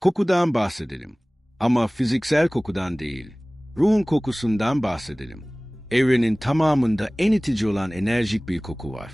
Kokudan bahsedelim. Ama fiziksel kokudan değil, ruhun kokusundan bahsedelim. Evrenin tamamında en itici olan enerjik bir koku var.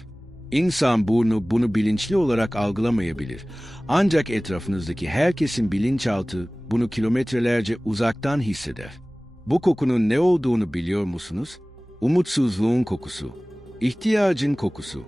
İnsan bunu, bunu bilinçli olarak algılamayabilir. Ancak etrafınızdaki herkesin bilinçaltı bunu kilometrelerce uzaktan hisseder. Bu kokunun ne olduğunu biliyor musunuz? Umutsuzluğun kokusu, ihtiyacın kokusu.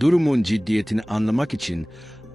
Durumun ciddiyetini anlamak için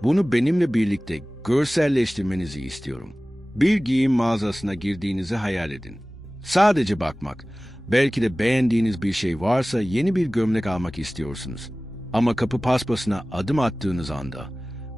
bunu benimle birlikte görselleştirmenizi istiyorum. Bir giyim mağazasına girdiğinizi hayal edin. Sadece bakmak, belki de beğendiğiniz bir şey varsa yeni bir gömlek almak istiyorsunuz. Ama kapı paspasına adım attığınız anda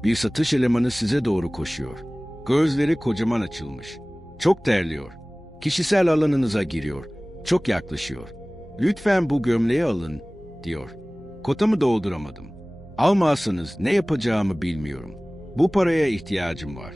bir satış elemanı size doğru koşuyor. Gözleri kocaman açılmış. Çok terliyor. Kişisel alanınıza giriyor. Çok yaklaşıyor. Lütfen bu gömleği alın, diyor. Kotamı dolduramadım. Almazsanız ne yapacağımı bilmiyorum. Bu paraya ihtiyacım var.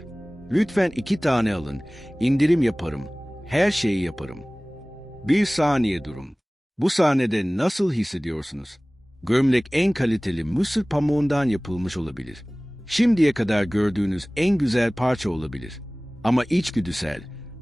Lütfen iki tane alın. İndirim yaparım. Her şeyi yaparım. Bir saniye durun. Bu sahnede nasıl hissediyorsunuz? Gömlek en kaliteli mısır pamuğundan yapılmış olabilir. Şimdiye kadar gördüğünüz en güzel parça olabilir. Ama içgüdüsel,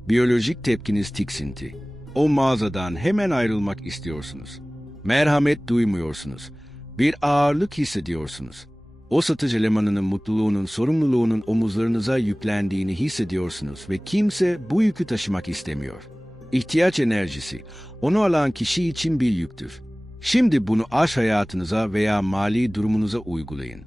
biyolojik tepkiniz tiksinti. O mağazadan hemen ayrılmak istiyorsunuz. Merhamet duymuyorsunuz. Bir ağırlık hissediyorsunuz. O satıcı elemanının mutluluğunun, sorumluluğunun omuzlarınıza yüklendiğini hissediyorsunuz ve kimse bu yükü taşımak istemiyor. İhtiyaç enerjisi, onu alan kişi için bir yüktür. Şimdi bunu aş hayatınıza veya mali durumunuza uygulayın.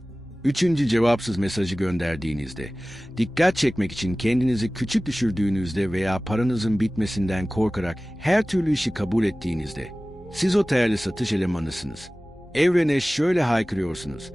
Üçüncü cevapsız mesajı gönderdiğinizde, dikkat çekmek için kendinizi küçük düşürdüğünüzde veya paranızın bitmesinden korkarak her türlü işi kabul ettiğinizde, siz o değerli satış elemanısınız. Evrene şöyle haykırıyorsunuz,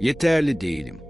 yeterli değilim.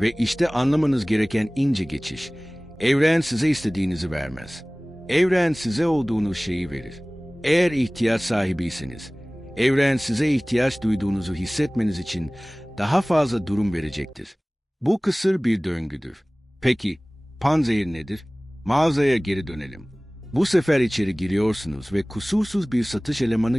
Ve işte anlamanız gereken ince geçiş, evren size istediğinizi vermez. Evren size olduğunuz şeyi verir. Eğer ihtiyaç sahibiyseniz, evren size ihtiyaç duyduğunuzu hissetmeniz için daha fazla durum verecektir. Bu kısır bir döngüdür. Peki, panzehir nedir? Mağazaya geri dönelim. Bu sefer içeri giriyorsunuz ve kusursuz bir satış elemanı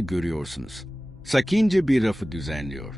görüyorsunuz. Sakince bir rafı düzenliyor.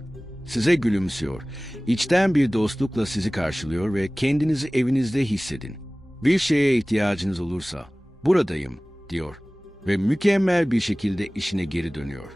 Size gülümsüyor. İçten bir dostlukla sizi karşılıyor ve kendinizi evinizde hissedin. Bir şeye ihtiyacınız olursa, buradayım, diyor. Ve mükemmel bir şekilde işine geri dönüyor.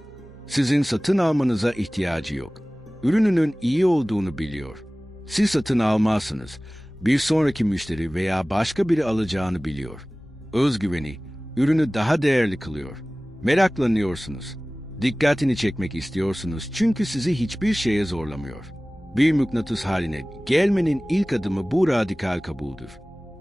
Sizin satın almanıza ihtiyacı yok. Ürününün iyi olduğunu biliyor. Siz satın almazsınız. Bir sonraki müşteri veya başka biri alacağını biliyor. Özgüveni, ürünü daha değerli kılıyor. Meraklanıyorsunuz. Dikkatini çekmek istiyorsunuz çünkü sizi hiçbir şeye zorlamıyor. Bir mıknatıs haline gelmenin ilk adımı bu radikal kabuldür.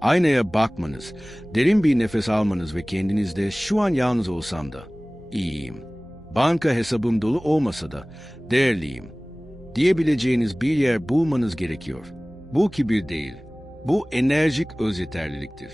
Aynaya bakmanız, derin bir nefes almanız ve kendinizde şu an yalnız olsam da iyiyim. Banka hesabım dolu olmasa da değerliyim. Diyebileceğiniz bir yer bulmanız gerekiyor. Bu kibir değil. Bu enerjik öz yeterliliktir.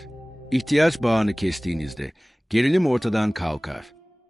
İhtiyaç bağını kestiğinizde gerilim ortadan kalkar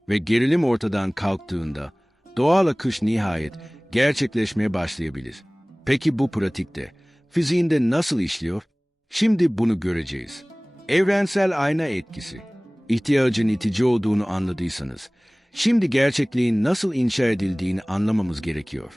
ve gerilim ortadan kalktığında doğal akış nihayet gerçekleşmeye başlayabilir. Peki bu pratikte, fiziğinde nasıl işliyor? Şimdi bunu göreceğiz. Evrensel ayna etkisi. İhtiyacın itici olduğunu anladıysanız, şimdi gerçekliğin nasıl inşa edildiğini anlamamız gerekiyor.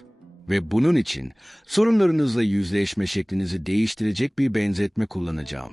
Ve bunun için sorunlarınızla yüzleşme şeklinizi değiştirecek bir benzetme kullanacağım.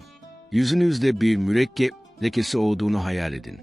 Yüzünüzde bir mürekkep lekesi olduğunu hayal edin.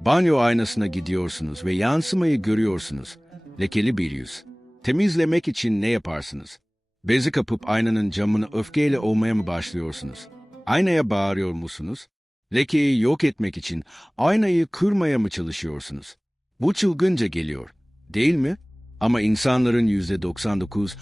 Banyo aynasına gidiyorsunuz ve yansımayı görüyorsunuz. Lekeli bir yüz. Temizlemek için ne yaparsınız? Bezi kapıp aynanın camını öfkeyle olmaya mı başlıyorsunuz? Aynaya bağırıyor musunuz? Lekeyi yok etmek için aynayı kırmaya mı çalışıyorsunuz? Bu çılgınca geliyor, değil mi? Ama insanların yüzde 99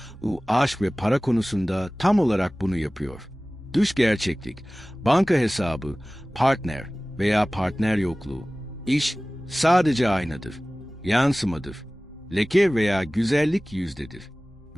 aşk ve para konusunda tam olarak bunu yapıyor. Dış gerçeklik, banka hesabı, partner veya partner yokluğu, iş sadece aynadır, yansımadır. Leke veya güzellik yüzdedir.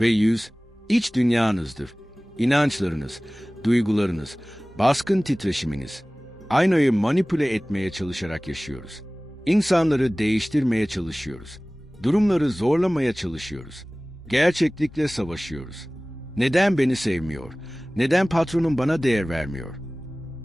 Ve yüz, iç dünyanızdır. İnançlarınız, duygularınız, baskın titreşiminiz. Aynayı manipüle etmeye çalışarak yaşıyoruz. İnsanları değiştirmeye çalışıyoruz. Durumları zorlamaya çalışıyoruz. Gerçeklikle savaşıyoruz. Neden beni sevmiyor? Neden patronum bana değer vermiyor?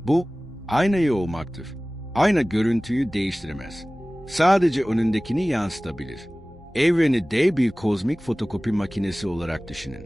Bu aynayı olmaktır. Ayna görüntüyü değiştiremez. Sadece önündekini yansıtabilir. Evreni dev bir kozmik fotokopi makinesi olarak düşünün.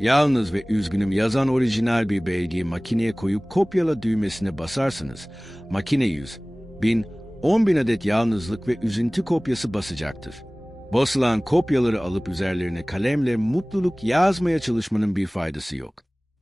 Yalnız ve üzgünüm yazan orijinal bir belgeyi makineye koyup kopyala düğmesine basarsınız. Makine 100, 1000, 10 bin adet yalnızlık ve üzüntü kopyası basacaktır. Basılan kopyaları alıp üzerlerine kalemle mutluluk yazmaya çalışmanın bir faydası yok.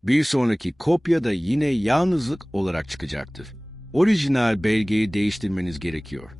Bir sonraki kopya da yine yalnızlık olarak çıkacaktır. Orijinal belgeyi değiştirmeniz gerekiyor.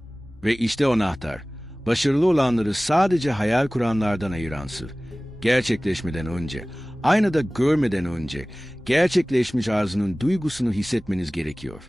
Ve işte o anahtar. Başarılı olanları sadece hayal kuranlardan ayıran sır. Gerçekleşmeden önce, aynada görmeden önce gerçekleşmiş arzunun duygusunu hissetmeniz gerekiyor.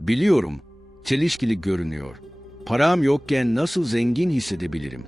Biliyorum, çelişkili görünüyor. Param yokken nasıl zengin hissedebilirim?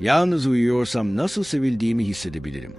Yalnız uyuyorsam nasıl sevildiğimi hissedebilirim?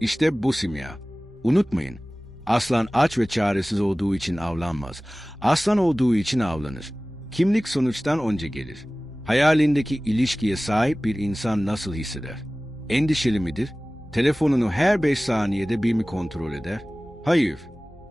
İşte bu simya. Unutmayın, aslan aç ve çaresiz olduğu için avlanmaz. Aslan olduğu için avlanır. Kimlik sonuçtan önce gelir. Hayalindeki ilişkiye sahip bir insan nasıl hisseder? Endişeli midir? Telefonunu her beş saniyede bir mi kontrol eder? Hayır.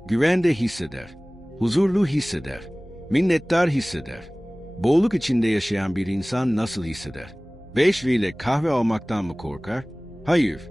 Güvende hisseder. Huzurlu hisseder. Minnettar hisseder. Bolluk içinde yaşayan bir insan nasıl hisseder? Beş ile kahve almaktan mı korkar? Hayır.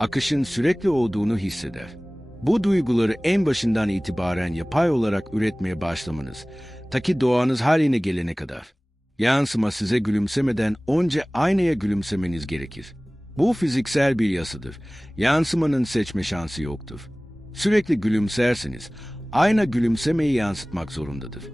Akışın sürekli olduğunu hisseder. Bu duyguları en başından itibaren yapay olarak üretmeye başlamanız, ta ki doğanız haline gelene kadar. Yansıma size gülümsemeden önce aynaya gülümsemeniz gerekir. Bu fiziksel bir yasadır. Yansımanın seçme şansı yoktur. Sürekli gülümserseniz, ayna gülümsemeyi yansıtmak zorundadır.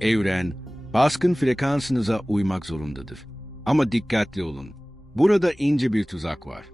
Evren, baskın frekansınıza uymak zorundadır. Ama dikkatli olun. Burada ince bir tuzak var.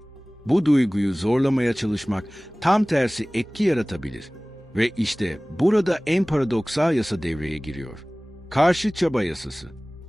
Bu duyguyu zorlamaya çalışmak tam tersi etki yaratabilir. Ve işte burada en paradoksal yasa devreye giriyor. Karşı çaba yasası.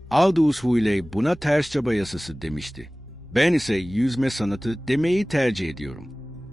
Aldous Huxley buna ters çaba yasası demişti. Ben ise yüzme sanatı demeyi tercih ediyorum.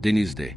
Denizde,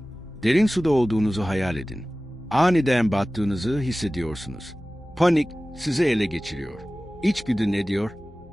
derin suda olduğunuzu hayal edin. Aniden battığınızı hissediyorsunuz. Panik sizi ele geçiriyor. İçgüdü ne diyor?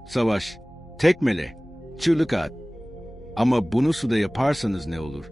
Savaş, tekmele, çığlık at. Ama bunu suda yaparsanız ne olur?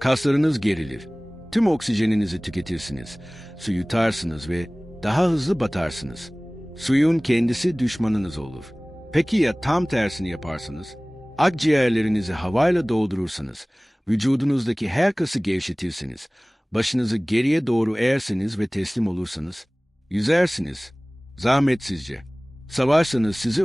Kaslarınız gerilir. Tüm oksijeninizi tüketirsiniz. Su yutarsınız ve daha hızlı batarsınız. Suyun kendisi düşmanınız olur. Peki ya tam tersini yaparsınız? Akciğerlerinizi havayla doldurursanız, vücudunuzdaki her kası gevşetirsiniz, başınızı geriye doğru eğersiniz ve teslim olursanız, yüzersiniz, zahmetsizce. Savaşsanız sizi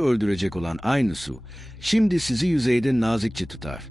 öldürecek olan aynı su, şimdi sizi yüzeyde nazikçe tutar.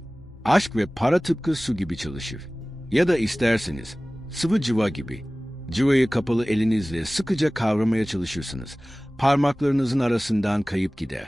Aşk ve para tıpkı su gibi çalışır. Ya da isterseniz, sıvı cıva gibi. Cıvayı kapalı elinizle sıkıca kavramaya çalışırsınız. Parmaklarınızın arasından kayıp gider.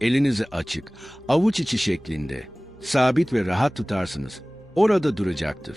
Elinizi açık, avuç içi şeklinde, sabit ve rahat tutarsınız. Orada duracaktır.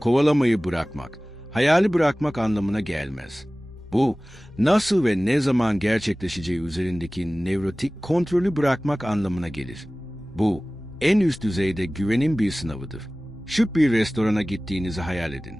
Kovalamayı bırakmak, hayali bırakmak anlamına gelmez. Bu, nasıl ve ne zaman gerçekleşeceği üzerindeki nevrotik kontrolü bırakmak anlamına gelir. Bu, en üst düzeyde güvenin bir sınavıdır. Şık bir restorana gittiğinizi hayal edin.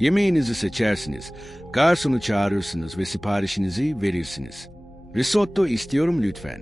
Yemeğinizi seçersiniz, garsonu çağırırsınız ve siparişinizi verirsiniz. Risotto istiyorum lütfen.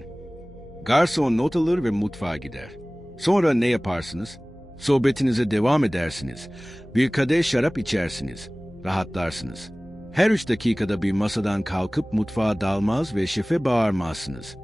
Garson not alır ve mutfağa gider. Sonra ne yaparsınız? Sohbetinize devam edersiniz. Bir kadeh şarap içersiniz. Rahatlarsınız. Her üç dakikada bir masadan kalkıp mutfağa dalmaz ve şefe bağırmazsınız.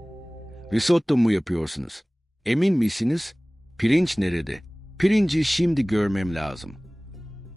Risotto mu yapıyorsunuz? Emin misiniz? Pirinç nerede? Pirinci şimdi görmem lazım.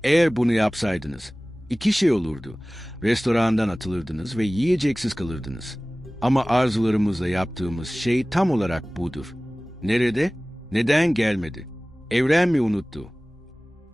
Eğer bunu yapsaydınız, iki şey olurdu. Restorandan atılırdınız ve yiyeceksiz kalırdınız. Ama arzularımızla yaptığımız şey tam olarak budur. Nerede? Neden gelmedi? Evren mi unuttu?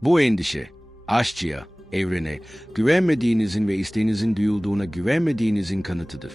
Bu endişe, aşçıya, evrene, güvenmediğinizin ve isteğinizin duyulduğuna güvenmediğinizin kanıtıdır.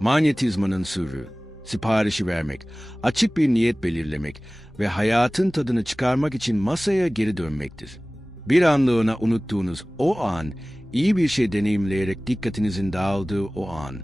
Manyetizmanın sırrı, siparişi vermek, açık bir niyet belirlemek ve hayatın tadını çıkarmak için masaya geri dönmektir. Bir anlığına unuttuğunuz o an, iyi bir şey deneyimleyerek dikkatinizin dağıldığı o an,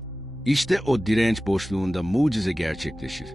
işte o direnç boşluğunda mucize gerçekleşir.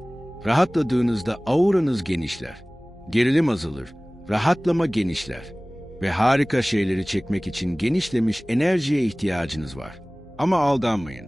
Rahatladığınızda auranız genişler. Gerilim azalır, rahatlama genişler. Ve harika şeyleri çekmek için genişlemiş enerjiye ihtiyacınız var. Ama aldanmayın.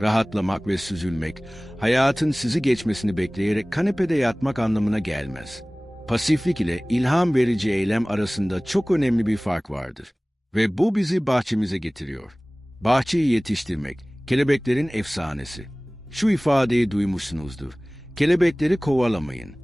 Rahatlamak ve süzülmek, hayatın sizi geçmesini bekleyerek kanepede yatmak anlamına gelmez. Pasiflik ile ilham verici eylem arasında çok önemli bir fark vardır. Ve bu bizi bahçemize getiriyor. Bahçeyi yetiştirmek, kelebeklerin efsanesi. Şu ifadeyi duymuşsunuzdur. Kelebekleri kovalamayın.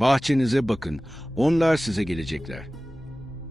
Bahçenize bakın, onlar size gelecekler.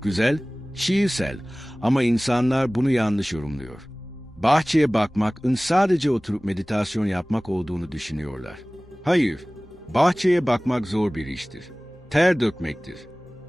Güzel, Şiirsel ama insanlar bunu yanlış yorumluyor. Bahçeye bakmakın sadece oturup meditasyon yapmak olduğunu düşünüyorlar. Hayır, bahçeye bakmak zor bir iştir. Ter dökmektir.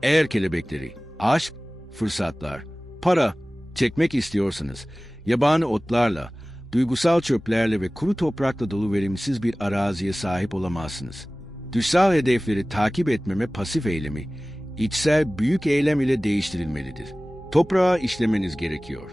Eğer kelebekleri, aşk, fırsatlar, para çekmek istiyorsanız, yabani otlarla, duygusal çöplerle ve kuru toprakla dolu verimsiz bir araziye sahip olamazsınız. Dışsal hedefleri takip etmeme pasif eylemi, içsel büyük eylem ile değiştirilmelidir. Toprağa işlemeniz gerekiyor.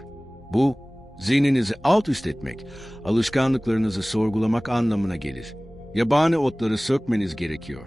Bu, zihninizi alt üst etmek, alışkanlıklarınızı sorgulamak anlamına gelir. Yabani otları sökmeniz gerekiyor.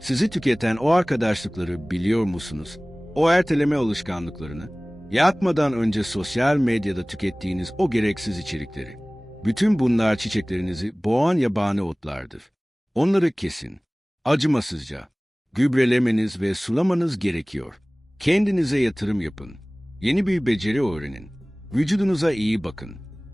Sizi tüketen o arkadaşlıkları biliyor musunuz? O erteleme alışkanlıklarını, yatmadan önce sosyal medyada tükettiğiniz o gereksiz içerikleri. Bütün bunlar çiçeklerinizi boğan yabani otlardır. Onları kesin. Acımasızca. Gübrelemeniz ve sulamanız gerekiyor. Kendinize yatırım yapın. Yeni bir beceri öğrenin. Vücudunuza iyi bakın.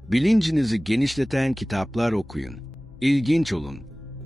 Bilincinizi genişleten kitaplar okuyun. İlginç olun.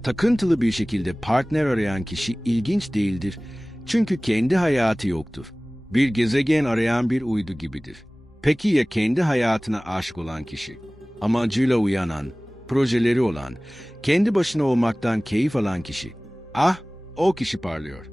Takıntılı bir şekilde partner arayan kişi ilginç değildir. Çünkü kendi hayatı yoktur. Bir gezegen arayan bir uydu gibidir. Peki ya kendi hayatına aşık olan kişi? Amacıyla uyanan, projeleri olan, kendi başına olmaktan keyif alan kişi. Ah, o kişi parlıyor.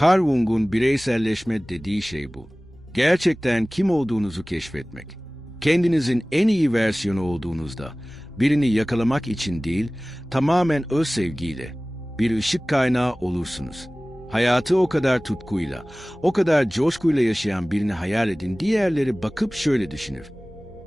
Carl Jung'un bireyselleşme dediği şey bu. Gerçekten kim olduğunuzu keşfetmek. Kendinizin en iyi versiyonu olduğunuzda, birini yakalamak için değil, tamamen öz sevgiyle, bir ışık kaynağı olursunuz. Hayatı o kadar tutkuyla, o kadar coşkuyla yaşayan birini hayal edin, diğerleri bakıp şöyle düşünür.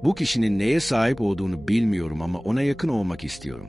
Bu kişinin neye sahip olduğunu bilmiyorum ama ona yakın olmak istiyorum.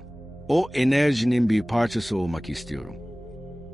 O enerjinin bir parçası olmak istiyorum.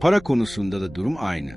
Para konusunda da durum aynı.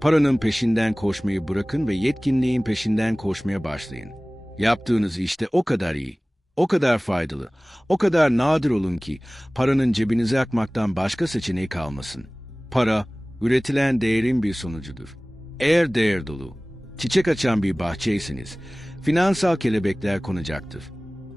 Paranın peşinden koşmayı bırakın ve yetkinliğin peşinden koşmaya başlayın. Yaptığınız işte o kadar iyi, o kadar faydalı, o kadar nadir olun ki paranın cebinize akmaktan başka seçeneği kalmasın. Para, üretilen değerin bir sonucudur. Eğer değer dolu, çiçek açan bir bahçeyseniz, finansal kelebekler konacaktır.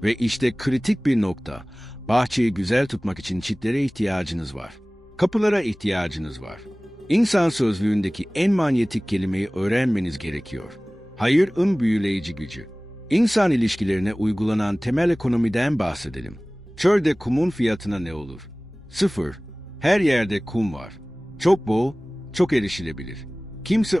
Ve işte kritik bir nokta, bahçeyi güzel tutmak için çitlere ihtiyacınız var. Kapılara ihtiyacınız var. İnsan sözlüğündeki en manyetik kelimeyi öğrenmeniz gerekiyor. Hayırın büyüleyici gücü. İnsan ilişkilerine uygulanan temel ekonomiden bahsedelim. Çölde kumun fiyatına ne olur? Sıfır. Her yerde kum var. Çok bol, çok erişilebilir. Kimse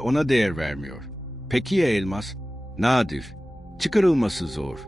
ona değer vermiyor. Peki ya elmas? Nadir. Çıkarılması zor.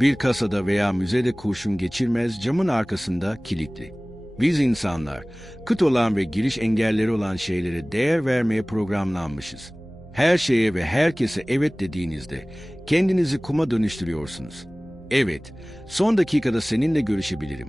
Bir kasada veya müzede kurşun geçirmez camın arkasında kilitli. Biz insanlar, kıt olan ve giriş engelleri olan şeylere değer vermeye programlanmışız. Her şeye ve herkese evet dediğinizde kendinizi kuma dönüştürüyorsunuz. Evet, son dakikada seninle görüşebilirim.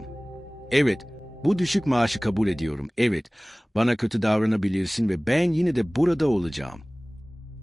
Evet, bu düşük maaşı kabul ediyorum. Evet, bana kötü davranabilirsin ve ben yine de burada olacağım.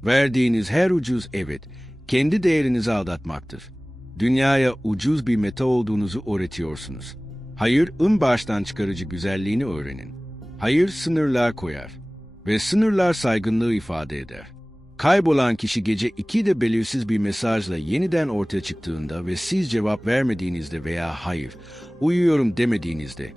Verdiğiniz her ucuz evet, kendi değerinizi aldatmaktır. Dünyaya ucuz bir meta olduğunuzu öğretiyorsunuz. Hayır, ın baştan çıkarıcı güzelliğini öğrenin. Hayır, sınırlar koyar ve sınırlar saygınlığı ifade eder. Kaybolan kişi gece 2'de belirsiz bir mesajla yeniden ortaya çıktığında ve siz cevap vermediğinizde veya hayır, uyuyorum demediğinizde,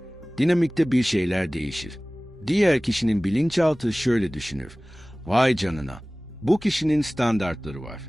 dinamikte bir şeyler değişir. Diğer kişinin bilinçaltı şöyle düşünür. Vay canına, bu kişinin standartları var.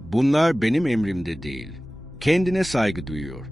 Bunlar benim emrimde değil. Kendine saygı duyuyor.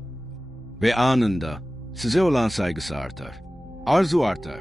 Ve anında size olan saygısı artar. Arzu artar.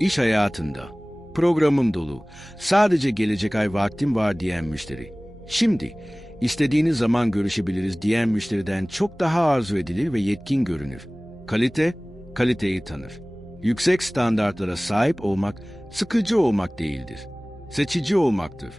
İş hayatında. Programım dolu. Sadece gelecek ay vaktim var diyen müşteri. Şimdi istediğiniz zaman görüşebiliriz diyen müşteriden çok daha arzu edilir ve yetkin görünür. Kalite, kaliteyi tanır. Yüksek standartlara sahip olmak, sıkıcı olmak değildir. Seçici olmaktır.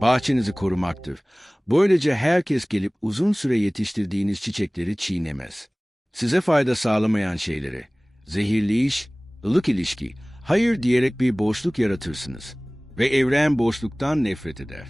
Bahçenizi korumaktır. Böylece herkes gelip uzun süre yetiştirdiğiniz çiçekleri çiğnemez. Size fayda sağlamayan şeyleri, zehirli iş, ılık ilişki, hayır diyerek bir boşluk yaratırsınız. Ve evren boşluktan nefret eder.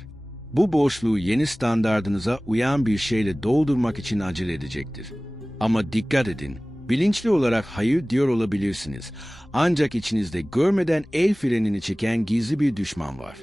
Bu boşluğu yeni standardınıza uyan bir şeyle doldurmak için acele edecektir. Ama dikkat edin, bilinçli olarak hayır diyor olabilirsiniz. Ancak içinizde görmeden el frenini çeken gizli bir düşman var.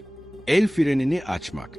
El frenini açmak.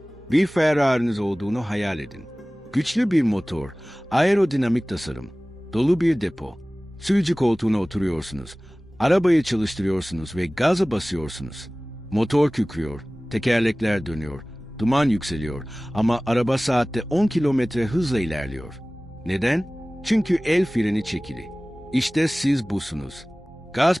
Bir Ferrari'niz olduğunu hayal edin. Güçlü bir motor, aerodinamik tasarım, dolu bir depo. Sürücü koltuğuna oturuyorsunuz. Arabayı çalıştırıyorsunuz ve gaza basıyorsunuz. Motor kükrüyor, tekerlekler dönüyor, Duman yükseliyor ama araba saatte 10 kilometre hızla ilerliyor. Neden? Çünkü el freni çekili. İşte siz busunuz. Gaz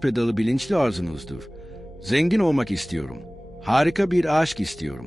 pedalı bilinçli arzunuzdur. Zengin olmak istiyorum. Harika bir aşk istiyorum.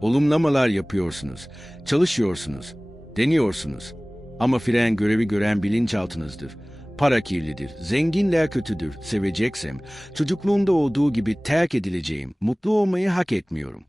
Olumlamalar yapıyorsunuz, çalışıyorsunuz, deniyorsunuz. Ama fren görevi gören bilinçaltınızdır. Para kirlidir, zenginler kötüdür, seveceksem, çocukluğumda olduğu gibi terk edileceğim, mutlu olmayı hak etmiyorum.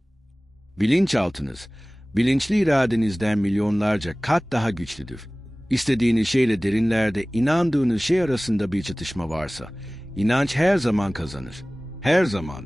Bilinçaltınız, bilinçli iradenizden milyonlarca kat daha güçlüdür. İstediğiniz şeyle derinlerde inandığınız şey arasında bir çatışma varsa, inanç her zaman kazanır. Her zaman.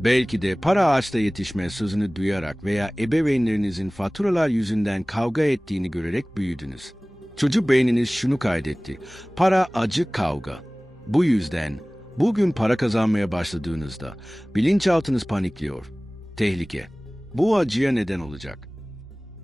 Belki de para ağaçta yetişme sözünü duyarak veya ebeveynlerinizin faturalar yüzünden kavga ettiğini görerek büyüdünüz. Çocuk beyniniz şunu kaydetti. Para acı kavga. Bu yüzden bugün para kazanmaya başladığınızda bilinçaltınız panikliyor. Tehlike. Bu acıya neden olacak.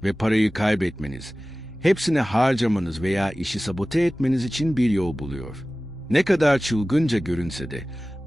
Ve parayı kaybetmeniz, hepsini harcamanız veya işi sabote etmeniz için bir yol buluyor. Ne kadar çılgınca görünse de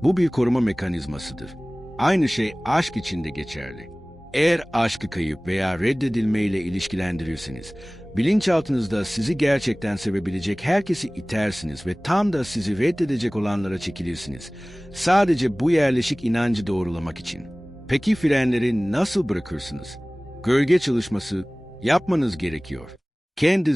bu bir koruma mekanizmasıdır. Aynı şey aşk için de geçerli. Eğer aşkı kayıp veya reddedilmeyle ilişkilendirirseniz, bilinçaltınızda sizi gerçekten sevebilecek herkesi itersiniz ve tam da sizi reddedecek olanlara çekilirsiniz. Sadece bu yerleşik inancı doğrulamak için. Peki frenleri nasıl bırakırsınız? Gölge çalışması yapmanız gerekiyor. Kendi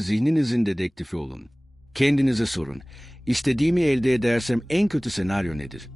zihninizin dedektifi olun. Kendinize sorun. İstediğimi elde edersem en kötü senaryo nedir?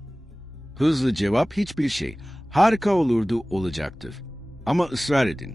Hızlı cevap hiçbir şey. Harika olurdu olacaktır. Ama ısrar edin.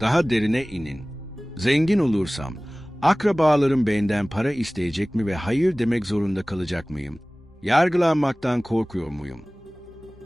Daha derine inin. Zengin olursam, akrabalarım benden para isteyecek mi ve hayır demek zorunda kalacak mıyım? Yargılanmaktan korkuyor muyum?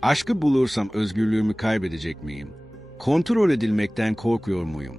Aşkı bulursam özgürlüğümü kaybedecek miyim? Kontrol edilmekten korkuyor muyum?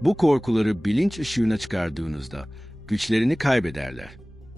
Bu korkuları bilinç ışığına çıkardığınızda güçlerini kaybederler.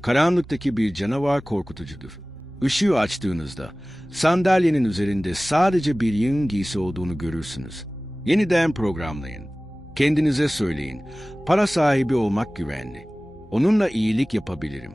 Karanlıktaki bir canavar korkutucudur. Işığı açtığınızda sandalyenin üzerinde sadece bir yün giysi olduğunu görürsünüz. Yeniden programlayın. Kendinize söyleyin. Para sahibi olmak güvenli. Onunla iyilik yapabilirim.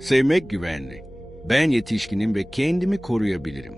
Sevmek güvenli. Ben yetişkinim ve kendimi koruyabilirim.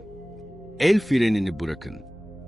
El frenini bırakın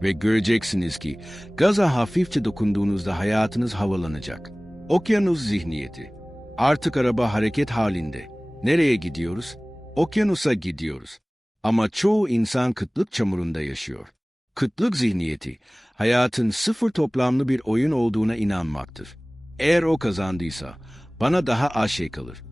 ve göreceksiniz ki gaza hafifçe dokunduğunuzda hayatınız havalanacak. Okyanus zihniyeti. Artık araba hareket halinde. Nereye gidiyoruz? Okyanusa gidiyoruz. Ama çoğu insan kıtlık çamurunda yaşıyor. Kıtlık zihniyeti, hayatın sıfır toplamlı bir oyun olduğuna inanmaktır. Eğer o kazandıysa, bana daha az şey kalır.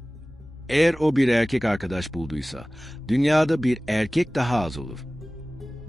Eğer o bir erkek arkadaş bulduysa, dünyada bir erkek daha az olur.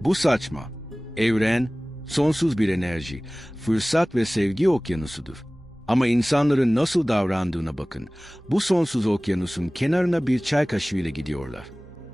Bu saçma. Evren, sonsuz bir enerji, fırsat ve sevgi okyanusudur. Ama insanların nasıl davrandığına bakın. Bu sonsuz okyanusun kenarına bir çay kaşığıyla gidiyorlar.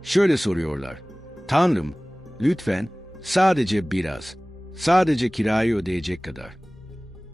Şöyle soruyorlar. Tanrım, lütfen sadece biraz, sadece kirayı ödeyecek kadar.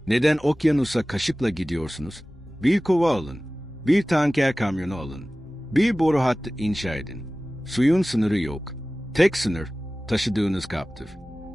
Neden okyanusa kaşıkla gidiyorsunuz? Bir kova alın, bir tanker kamyonu alın, bir boru hattı inşa edin. Suyun sınırı yok. Tek sınır taşıdığınız kaptır.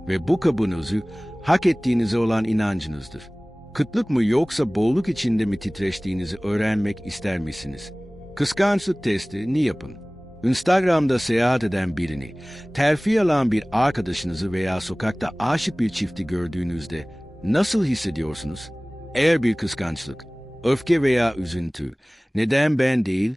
Ve bu kabınızı hak ettiğinize olan inancınızdır. Kıtlık mı yoksa bolluk içinde mi titreştiğinizi öğrenmek ister misiniz? Kıskançlık testini yapın. Instagram'da seyahat eden birini, terfi alan bir arkadaşınızı veya sokakta aşık bir çifti gördüğünüzde nasıl hissediyorsunuz? Eğer bir kıskançlık, öfke veya üzüntü, neden ben değil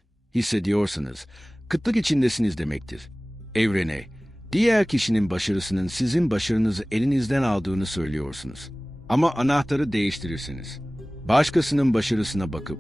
hissediyorsanız, kıtlık içindesiniz demektir. Evrene, diğer kişinin başarısının sizin başarınızı elinizden aldığını söylüyorsunuz. Ama anahtarı değiştirirsiniz. Başkasının başarısına bakıp,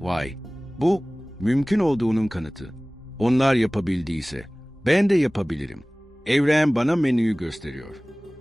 vay bu mümkün olduğunun kanıtı. Onlar yapabildiyse ben de yapabilirim. Evren bana menüyü gösteriyor.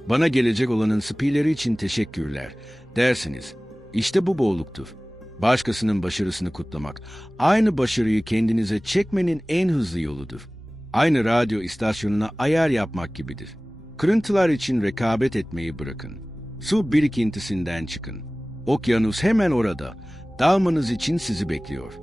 Bana gelecek olanın spileri için teşekkürler dersiniz. İşte bu bolluktur. Başkasının başarısını kutlamak, aynı başarıyı kendinize çekmenin en hızlı yoludur. Aynı radyo istasyonuna ayar yapmak gibidir. Kırıntılar için rekabet etmeyi bırakın. Su birikintisinden çıkın. Okyanus hemen orada. Dalmanız için sizi bekliyor.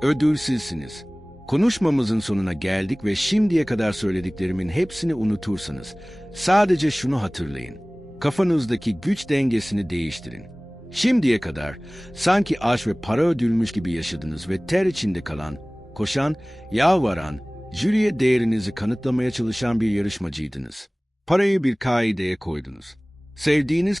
Ödülsüzsünüz. Konuşmamızın sonuna geldik ve şimdiye kadar söylediklerimin hepsini unutursanız sadece şunu hatırlayın. Kafanızdaki güç dengesini değiştirin. Şimdiye kadar sanki aş ve para ödülmüş gibi yaşadınız ve ter içinde kalan, koşan, yalvaran, jüriye değerinizi kanıtlamaya çalışan bir yarışmacıydınız. Parayı bir kaideye koydunuz. Sevdiğiniz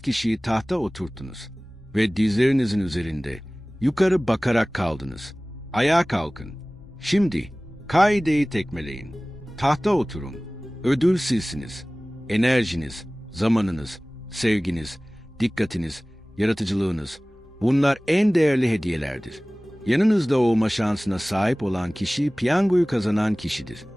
kişiyi tahta oturttunuz ve dizlerinizin üzerinde yukarı bakarak kaldınız. Ayağa kalkın. Şimdi kaideyi tekmeleyin. Tahta oturun. Ödül sizsiniz. Enerjiniz, zamanınız, sevginiz, dikkatiniz, yaratıcılığınız bunlar en değerli hediyelerdir. Yanınızda olma şansına sahip olan kişi piyangoyu kazanan kişidir.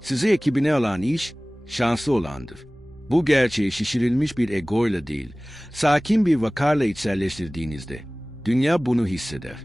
Sizi ekibine alan iş şanslı olandır. Bu gerçeği şişirilmiş bir egoyla değil, sakin bir vakarla içselleştirdiğinizde, dünya bunu hisseder.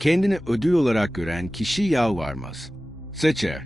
Kendini ödül olarak gören kişi yalvarmaz. Seçer.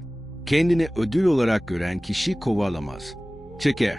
Kendini ödül olarak gören kişi kovalamaz. Çeker.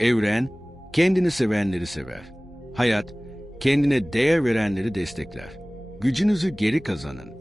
Evren, kendini sevenleri sever. Hayat, kendine değer verenleri destekler. Gücünüzü geri kazanın.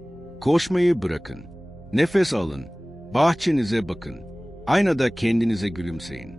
Koşmayı bırakın. Nefes alın. Bahçenize bakın. Aynada kendinize gülümseyin.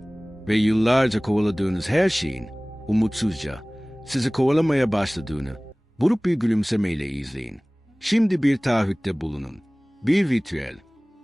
Ve yıllarca kovaladığınız her şeyin umutsuzca sizi kovalamaya başladığını buruk bir gülümsemeyle izleyin. Şimdi bir taahhütte bulunun. Bir ritüel.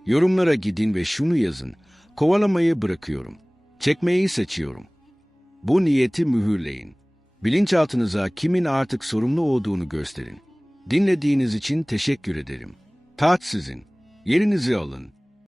Yorumlara gidin ve şunu yazın. Kovalamayı bırakıyorum. Çekmeyi seçiyorum. Bu niyeti mühürleyin. Bilinçaltınıza kimin artık sorumlu olduğunu gösterin. Dinlediğiniz için teşekkür ederim. Taht sizin. Yerinizi alın.